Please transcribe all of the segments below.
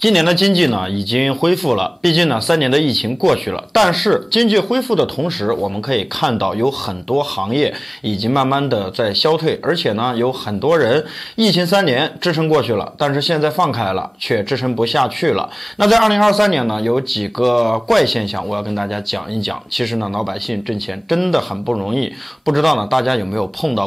今年的经济呢已经恢复了，毕竟呢三年的疫情过去了。但是经济恢复的同时，我们可以看到有很多行业已经慢慢的在消退，而且呢有很多人疫情三年支撑过去了，但是现在放开了却支撑不下去了。那在二零二三年呢有几个怪现象，我要跟大家讲一讲。其实呢老百姓挣钱真的很不容易，不知道呢大家有没有碰到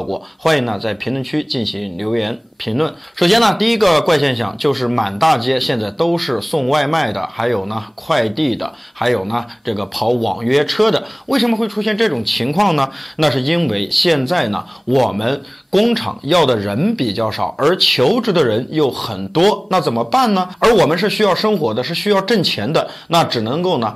过？欢迎呢在评论区进行留言评论。首先呢第一个怪现象就是满大街现在都。都是送外卖的，还有呢快递的，还有呢这个跑网约车的。为什么会出现这种情况呢？那是因为现在呢我们。工厂要的人比较少，而求职的人又很多，那怎么办呢？而我们是需要生活的，是需要挣钱的，那只能够呢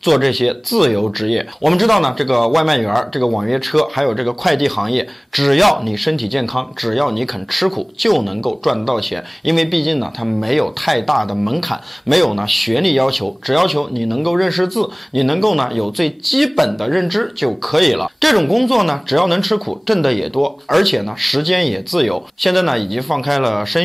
做这些自由职业。我们知道呢，这个外卖员、这个网约车，还有这个快递行业，只要你身体健康，只要你肯吃苦，就能够赚得到钱。因为毕竟呢，它没有太大的门槛，没有呢学历要求，只要求你能够认识字，你能够呢有最基本的认知就可以了。这种工作呢，只要能吃苦，挣的也多，而且呢时间。间也自由，现在呢已经放开了生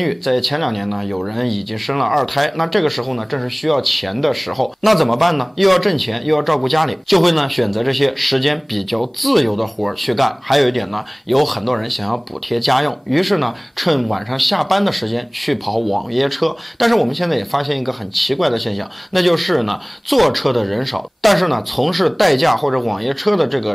育，在前两年呢有人已经生了二胎，那这个时候呢正是需要钱的时候，那怎么办呢？又要挣钱，又要照顾家里，就会呢选择这些时间比较自由的活儿去干。还有一点呢，有很多人想要补贴家用，于是呢趁晚上下班的时间去跑网约车。但是我们现在也发现一个很奇怪的现象，那就是呢坐车的人少，但是呢从事代驾或者网约车的这个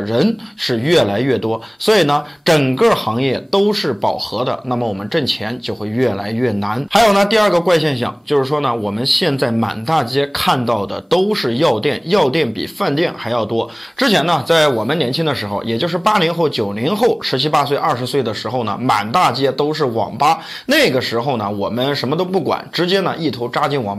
人是越来越多，所以呢整个行业都是。是饱和的，那么我们挣钱就会越来越难。还有呢，第二个怪现象就是说呢，我们现在满大街看到的都是药店，药店比饭店还要多。之前呢，在我们年轻的时候，也就是八零后、九零后，十七八岁、二十岁的时候呢，满大街都是网吧。那个时候呢，我们什么都不管，直接呢一头扎进网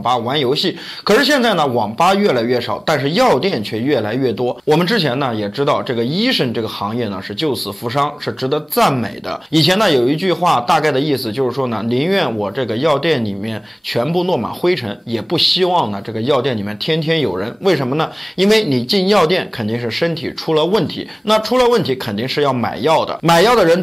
吧玩游戏。可是现在呢，网吧越来越少，但是药店却越来越多。我们之前呢也知道，这个医生这个行业呢是救死扶伤，是值得赞美的。以前。那有一句话，大概的意思就是说呢，宁愿我这个药店里面全部落满灰尘，也不希望呢这个药店里面天天有人。为什么呢？因为你进药店肯定是身体出了问题，那出了问题肯定是要买药的，买药的人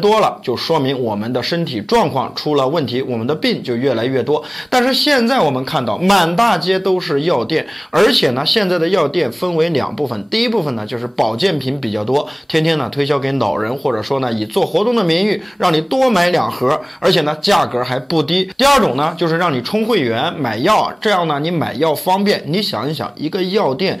多了，就说明我们的身体状况出了问题，我们的病就越来越多。但是现在我们看到满大街都是药店，而且呢，现在的药店分为两部分，第一部分呢就是保健品比较多，天天呢推销给老人，或者说呢以做活动的名誉让你。多买两盒，而且呢价格还不低。第二种呢，就是让你充会员买药，这样呢你买药方便。你想一想，一个药店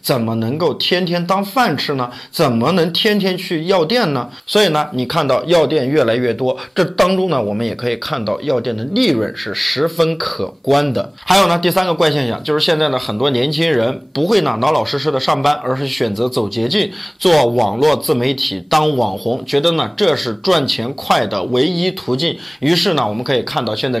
怎么能够天天当饭吃呢？怎么能天天去药店呢？所以呢，你看到药店越来越多，这当中呢，我们也可以看到药店的利润是十分可观的。还有呢，第三个怪现象就是现在呢很多年轻人不会呢老老实实的上班，而是选择走捷径，做网络自媒体当网红，觉得呢这是赚钱快的。唯一途径，于是呢，我们可以看到现在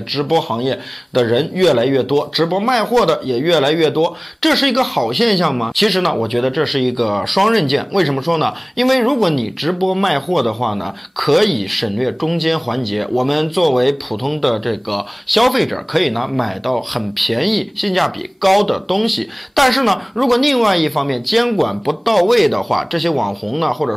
直播行业的人越来越多，直播卖货的也越来越多，这是一个好现象吗？其实呢，我觉得这是一个双刃剑。为什么说呢？因为如果你直播卖货的话呢，可以省略中间环节，我们作为普通的这个消费者，可以呢买到很便宜、性价比高的东西。但是呢，如果另外一方面监管不到位的话，这些网红呢，或者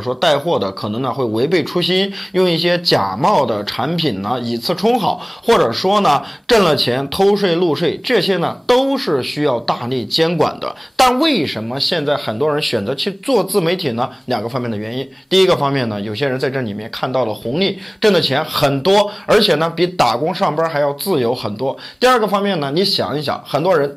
说带货的，可能呢会违背初心，用一些假冒的。产品呢，以次充好，或者说呢，挣了钱偷税漏税，这些呢都是需要大力监管的。但为什么现在很多人选择去做自媒体呢？两个方面的原因。第一个方面呢，有些人在这里面看到了红利，挣的钱很多，而且呢比打工上班还要自由很多。第二个方面呢，你想一想，很多人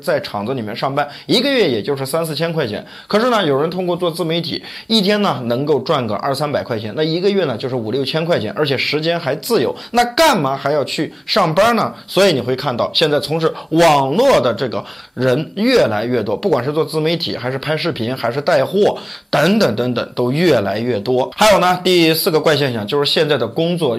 在厂子里面上班，一个月也就是三四千块钱，可是呢，有人通过做自媒体，一天呢能够赚个二三百块钱，那一个月呢就是五六千块钱，而且时间还。自由，那干嘛还要去上班呢？所以你会看到，现在从事网络的这个人越来越多，不管是做自媒体，还是拍视频，还是带货，等等等等，都越来越多。还有呢，第四个怪现象就是现在的工作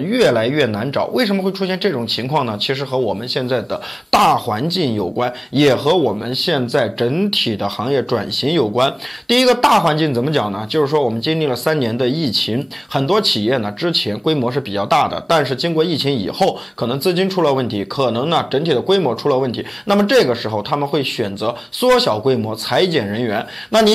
越来越难找。为什么会出现这种情况呢？其实和我们现在的大环境有关，也和我们现在整体的行业转型有关。第一个大环境怎么讲呢？就是说我们经历了三年的疫情，很多企业呢之前规模是比较大的。但是经过疫情以后，可能资金出了问题，可能呢整体的规模出了问题，那么这个时候他们会选择缩小规模、裁检人员。那你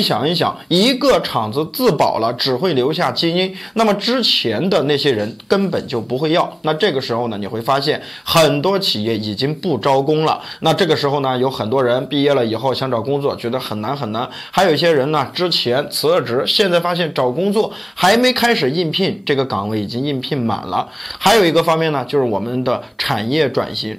想一想，一个厂子自保了，只会留下精英，那么之前的那些人根本就不会要。那这个时候呢，你会发现很多企业已经不招工了。那这个时候呢，有很多人毕业了以后想找工作，觉得很难很难。还有一些人呢，之前辞了职，现在发现找工作还没开始应聘，这个岗位已经应聘满了。还有一个方面呢，就是我们的产业转型。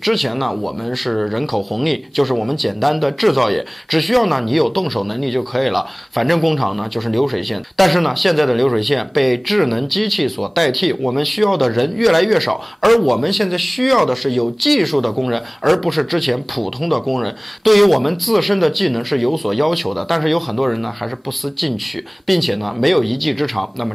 之前呢，我们是人口红利，就是我们简单的制造业，只需要呢你有动动手能力就可以了。反正工厂呢就是流水线。但是呢，现在的流水线被智能机器所代替，我们需要的人越来越少，而我们现在需要的是有技术的工人，而不是之前普通的工人。对于我们自身的技能是有所要求的，但是有很多人呢还是不思进取，并且呢没有一技之长。那么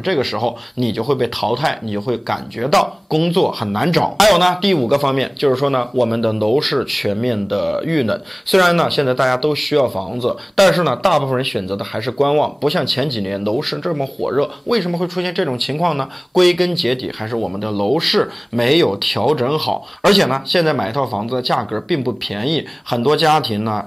这个时候你就会被淘汰，你就会感觉到工作很难找。还有呢，第五个方面就是说呢，我们的楼市全面的遇冷。虽然呢现在大家都需要房子，但是呢大部分人选择的还是观望，不像前几年楼市这么火热。为什么会出现这种情况呢？归根结底还是我们的楼市没有调整好，而且呢现在买一套房子的价格并不便宜，很多家庭呢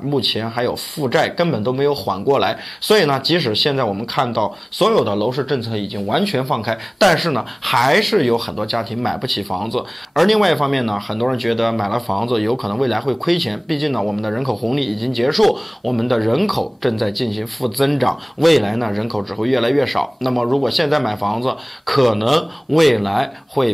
目前还有负债，根本都没有缓过来。所以呢，即使现在我们看到所有的楼市政策已经完全放开，但是呢还是有很多家庭买不起房子。而另外一方面呢，很多人觉得买了房子有可能未来会亏钱，毕竟呢我们的人口红利已经结束，我们的人口正在进行负增长，未来呢人口只会越来越少。那么如果现在买房子，可能未来会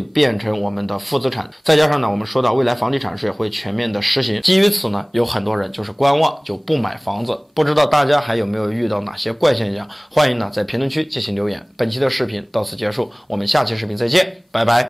变成我们的负资产。再加上呢，我们说到未来房地产税会全面的实行，基于此呢，有很多人就是观望，就不买房子。不知道大家还有没有遇到哪些怪现象？欢迎呢在评论区进行留言。本期的视频到此结束，我们下期视频再见，拜拜。